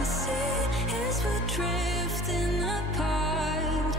As we're drifting apart,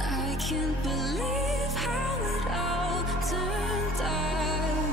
I can't believe how it all turned out.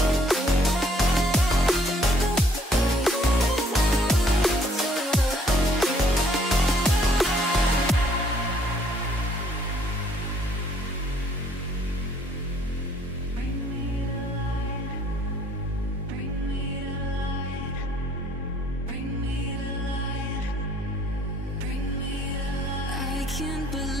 believe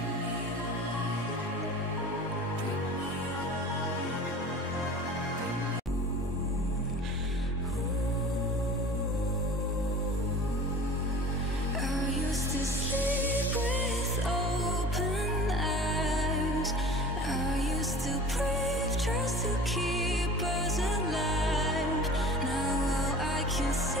can see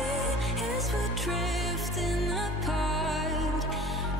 is we're drifting apart.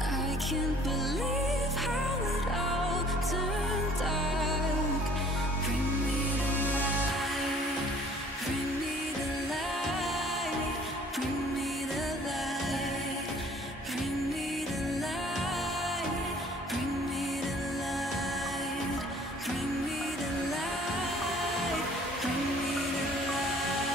I can't believe how it all turned out.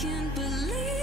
can't believe